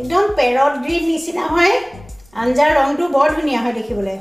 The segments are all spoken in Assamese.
একদম পেৰট গ্ৰীণ নিচিনা হয়। আঞ্জাৰ ৰংটো বৰ ধুনীয়া হয় দেখিবলৈ।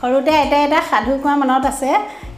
সৰুতে এটা এটা সাধু কোৱা মনত আছে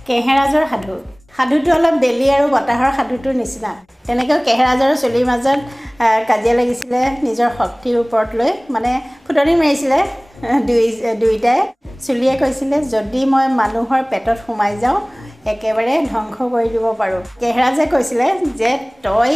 কেহেৰাজৰ সাধু। সাধুটো অলপ বেলি আৰু বতাহৰ সাধুটোৰ নিচিনা। তেনেকৈ কেহেৰাজৰ চুলিৰ মাজত কাজিয়া লাগিছিলে নিজৰ শক্তিৰ ওপৰত লৈ। মানে ফুটনি মাৰিছিলে দুই দুয়োটাই চুলিয়ে কৈছিলে যদি মই মানুহৰ পেটত সোমাই যাওঁ একেবাৰে ধ্বংস কৰি দিব পাৰোঁ। কেহেৰাজে কৈছিলে যে তই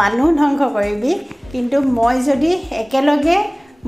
মানুহ ধ্বংস কৰিবি কিন্তু মই যদি একেলগে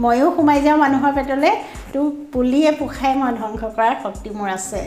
ময়ো সোমাই যাওঁ মানুহৰ পেটলৈ তোক পুলিয়ে পোখাই মই ধ্বংস কৰাৰ শক্তি মোৰ আছে।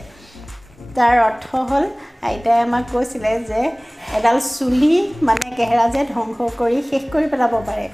তাৰ অৰ্থ হ'ল আইতাই আমাক কৈছিলে যে এডাল চুলি মানে কেহেৰাজে ধ্বংস কৰি শেষ কৰি পেলাব পাৰে।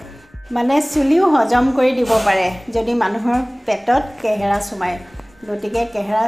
মানে চুলিও হজম কৰি দিব পাৰে যদি মানুহৰ পেটত কেহেৰা সোমায়। গতিকে কেহেৰা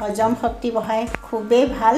হজম শক্তি বঢ়াই খুবেই ভাল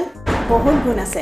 বহুত গুণ আছে।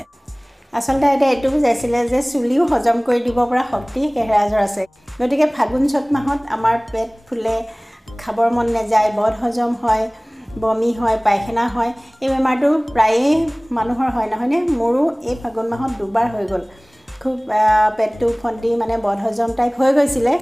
আচলতে এতিয়া এইটো বুজাইছিলে যে চুলিও হজম কৰি দিব পৰা শক্তি কেহেৰাজৰ আছে। গতিকে ফাগুন চ'ত মাহত আমাৰ পেট ফুলে খাবৰ মন নাযায় বদ হজম হয় বমি হয় পায়খানা হয় এই বেমাৰটো প্ৰায়েই মানুহৰ হয় নহয়নে? মোৰো এই ফাগুন মাহত দুবাৰ হৈ গ'ল। খুব পেটটো ফন্দি মানে বদ হজম টাইপ হৈ গৈছিলে।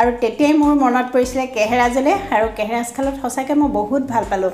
আৰু তেতিয়াই মোৰ মনত পৰিছিলে কেহেৰাজলৈ আৰু কেহেৰাজ খালত সঁচাকৈ মই বহুত ভাল পালোঁ।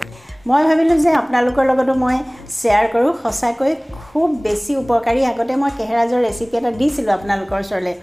মই ভাবিলোঁ যে আপোনালোকৰ লগতো মই শ্বেয়াৰ কৰোঁ। সঁচাকৈ খুব বেছি উপকাৰী আগতে মই কেহেৰাজৰ ৰেচিপি এটা দিছিলোঁ আপোনালোকৰ ওচৰলৈ।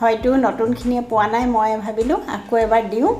হয়তো নতুনখিনিয়ে পোৱা নাই মই ভাবিলোঁ আকৌ এবাৰ দিওঁ।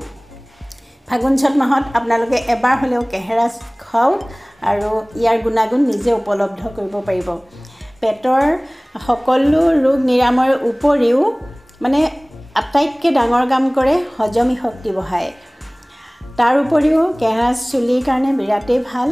ফাগুন চ'ত মাহত আপোনালোকে এবাৰ হ'লেও কেহেৰাজ খাওক আৰু ইয়াৰ গুণাগুণ নিজে উপলব্ধ কৰিব পাৰিব। পেটৰ সকলো ৰোগ নিৰাময়ৰ উপৰিও মানে আটাইতকৈ ডাঙৰ কাম কৰে হজমী শক্তি বঢ়ায় তাৰ উপৰিও কেহেৰাজ চুলিৰ কাৰণে বিৰাটেই ভাল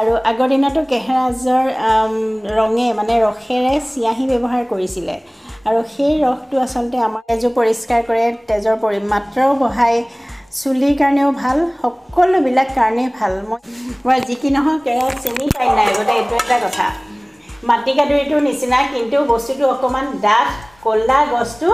আৰু আগৰ দিনতো কেহেৰাজৰ ৰঙে মানে ৰসেৰে চিয়াঁহী ব্যৱহাৰ কৰিছিলে। আৰু সেই ৰসটো আচলতে আমাৰ তেজো পৰিষ্কাৰ কৰে তেজৰ পৰিমাত্ৰাও বঢ়ায় চুলিৰ কাৰণেও ভাল সকলোবিলাক কাৰণেই ভাল। মই মই যি কি নহওক কেহেৰাজ চিনি পাই নাই আগতে এইটো এটা কথা। মাটিকাদুৰিটোৰ নিচিনা কিন্তু বস্তুটো অকণমান ডাঠ ক'লা গছটো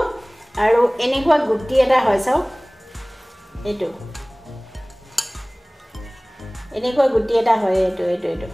আৰু এনেকুৱা গুটি এটা হয় চাওক। এইটো। এনেকুৱা গুটি এটা হয় এইটো এইটো এইটো।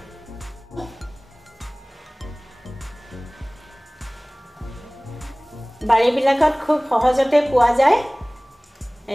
বাৰীবিলাকত খুব সহজতে পোৱা যায়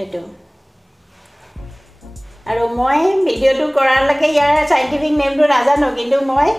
এইটো। আৰু মই ভিডিঅ'টো কৰালৈকে ইয়াৰ চাইণ্টিফিক নেমটো নাজানো কিন্তু মই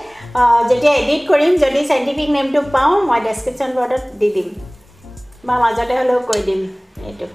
যেতিয়া এডিট কৰিম যদি চাইণ্টিফিক নেমটো পাওঁ মই ডেছক্ৰিপশ্যন বৰ্ডত দি দিম। বা মাজতে হ'লেও কৈ দিম এইটো।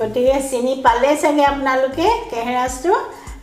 গতিকে চিনি পালে চাগে আপোনালোকে কেহেৰাজটো।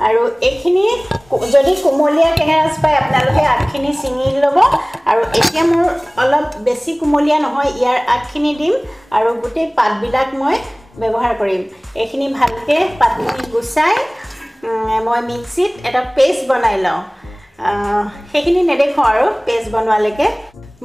আৰু এইখিনি যদি কোমলীয়া কেহেৰাজ পায় আপোনালোকে আগখিনি ছিঙি ল'ব। আৰু এতিয়া মোৰ অলপ বেছি কোমলীয়া নহয় ইয়াৰ আগখিনি দিম। আৰু গোটেই পাতবিলাক মই ব্যৱহাৰ কৰিম। এইখিনি ভালকৈ পাতখিনি গুচাই মই মিক্সিত এটা পেষ্ট বনাই লওঁ। সেইখিনি নেদেখোঁ আৰু পেষ্ট বনোৱালৈকে।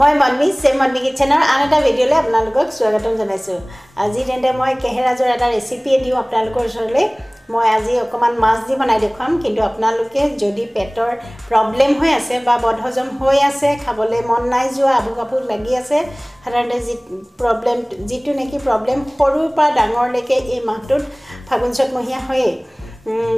মই মনমি ছেম মনমি কিটচেনৰ আন এটা ভিডিঅ'লৈ আপোনালোকক স্বাগতম জনাইছোঁ। আজি তেন্তে মই কেহেৰাজৰ এটা ৰেচিপিয়ে দিওঁ আপোনালোকৰ ওচৰলৈ মই আজি অকণমান মাছ দি বনাই দেখুৱাম কিন্তু আপোনালোকে যদি পেটৰ প্ৰব্লেম হৈ আছে বা বদহজম হৈ আছে খাবলৈ মন নাই যোৱা আবু কাপোৰ লাগি আছে সাধাৰণতে যি প্ৰব্লেম যিটো নেকি প্ৰব্লেম সৰুৰ পৰা ডাঙৰলৈকে এই মাহটোত ফাগুন চ'তমহীয়া হয়েই।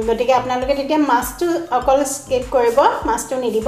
গতিকে আপোনালোকে তেতিয়া মাছটো অকল স্কিপ কৰিব মাছটো নিদিব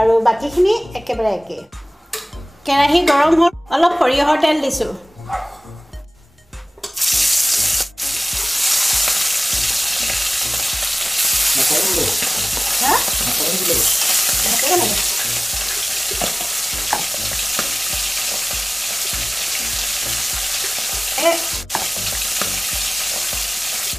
আৰু বাকীখিনি একেবাৰে একে। কেৰাহী গৰম হ'ল অলপ সৰিয়হৰ তেল দিছোঁ।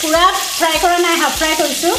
পূৰা ফ্ৰাই কৰা নাই হাফ ফ্ৰাই কৰিছোঁ।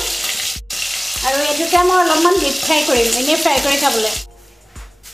আৰু এই দুটা মই অলপমান ডিপ ফ্ৰাই কৰিম এনেই ফ্ৰাই কৰি খাবলৈ।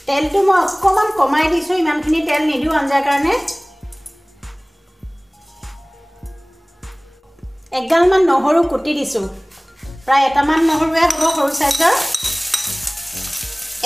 তেলটো মই অকণমান কমাই দিছোঁ ইমানখিনি তেল নিদিওঁ আঞ্জাৰ কাৰণে। এগালমান নহৰু কুটি দিছোঁ। প্ৰায় এটামান নহৰুৱে হ'ব সৰু চাইজৰ।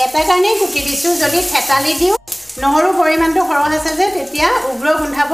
এটা কাৰণেই কুটি দিছোঁ যদি থেতালি দিওঁ নহৰুৰ পৰিমাণটো সৰহ আছে যে তেতিয়া উগ্ৰ গোন্ধাব।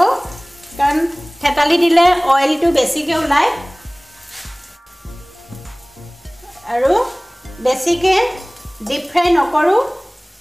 কাৰণ থেতালি দিলে অইলটো বেছিকৈ ওলায়। আৰু বেছিকৈ ডিপ ফ্ৰাই নকৰোঁ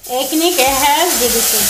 এইখিনি কেহেৰাত দি দিছোঁ।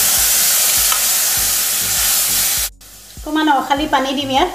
অকণমান অখালি পানী দিম ইয়াত।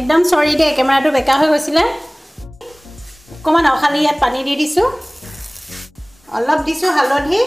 একদম চৰি দেই কেমেৰাটো বেকা হৈ গৈছিলে। অকণমান অখালি ইয়াত পানী দি দিছোঁ। অলপ দিছোঁ হালধি।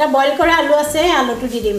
এটা বইল কৰা আলু আছে আলুটো দি দিম।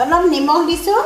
অলপ নিমখ দিছোঁ।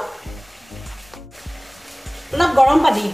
অলপ গৰম পানী।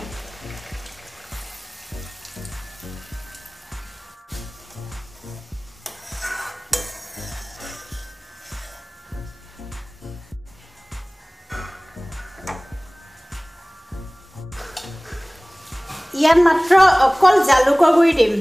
ইয়াত মাত্ৰ অকল জালুকৰ গুড়ি দিম।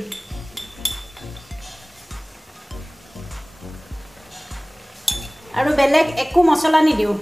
আৰু বেলেগ একো মছলা নিদিওঁ।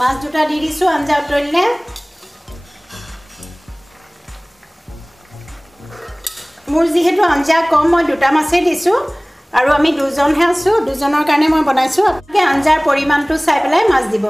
মাছ দুটা দি দিছোঁ আঞ্জা উতলিলে। মোৰ যিহেতু আঞ্জা কম মই দুটা মাছেই দিছোঁ। আৰু আমি দুজনহে আছোঁ দুজনৰ কাৰণে মই বনাইছোঁ। আপোনালোকে আঞ্জাৰ পৰিমাণটো চাই পেলাই মাছ দিব।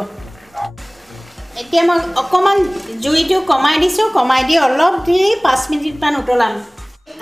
এতিয়া মই অকণমান জুইটো কমাই দিছোঁ কমাই দি অলপ দি পাঁচ মিনিটমান উতলাম।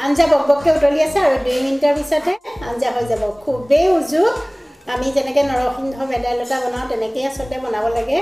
আঞ্জা বক বককৈ উতলি আছে আৰু দুই মিনিটৰ পিছতে আঞ্জা হৈ যাব। খুবেই উজু। আমি যেনেকৈ নৰসিংহ ভেদাইলতা বনাওঁ তেনেকৈয়ে আচলতে বনাব লাগে।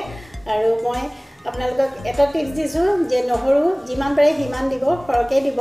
আৰু মই আপোনালোকক এটা টিপছ দিছোঁ যে নহৰু যিমান পাৰে সিমান দিব সৰহকৈ দিব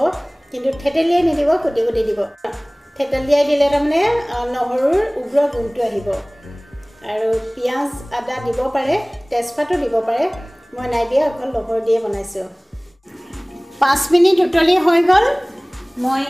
কিন্তু থেতেলিয়াই নিদিব কুটি কুটি দিব। থেতেলিয়াই দিলে তাৰমানে নহৰুৰ উগ্ৰ গুণটো আহিব। আৰু পিঁয়াজ আদা দিব পাৰে তেজপাতো দিব পাৰে। মই নাই দিয়া অকল নহৰু দিয়ে বনাইছোঁ। পাঁচ মিনিট উতলি হৈ গ'ল। মই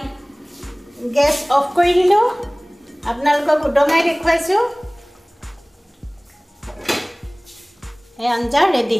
গেছ অফ কৰি দিলোঁ। আপোনালোকক উদঙাই দেখুৱাইছোঁ। এই আঞ্জা ৰেডি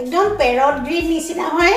একদম পেৰট গ্ৰীণ নিচিনা হয়।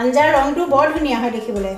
আঞ্জাৰ ৰংটো বৰ ধুনীয়া হয় দেখিবলৈ।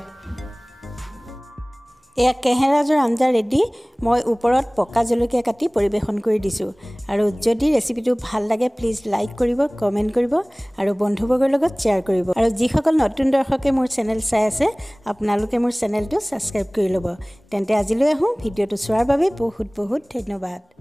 এয়া কেহেৰাজৰ আঞ্জা ৰেডি মই ওপৰত পকা জলকীয়া কাটি পৰিৱেশন কৰি দিছোঁ। আৰু যদি ৰেচিপিটো ভাল লাগে প্লিজ লাইক কৰিব কমেণ্ট কৰিব আৰু বন্ধুবৰ্গৰ লগত শ্বেয়াৰ কৰিব। আৰু যিসকল নতুন দৰ্শকে মোৰ চেনেল চাই আছে আপোনালোকে মোৰ চেনেলটো ছাবস্ক্ৰাইব কৰি ল'ব। তেন্তে আজিলৈ আহোঁ। ভিডিঅ'টো চোৱাৰ বাবে বহুত বহুত ধন্যবাদ।